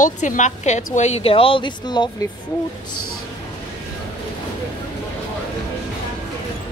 multi market where you get all these lovely fruits.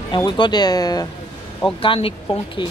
And we got the organic punky.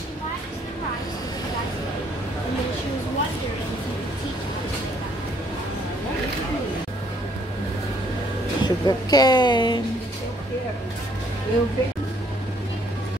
Sugar cane.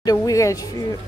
The weird fruit.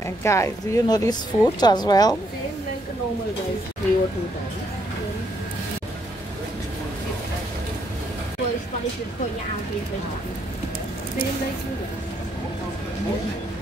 And guys, do you know this fruit as well? one more guys three or two times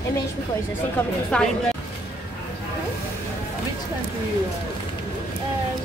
É a mesma coisa, assim como tu faz. Which country you? Um,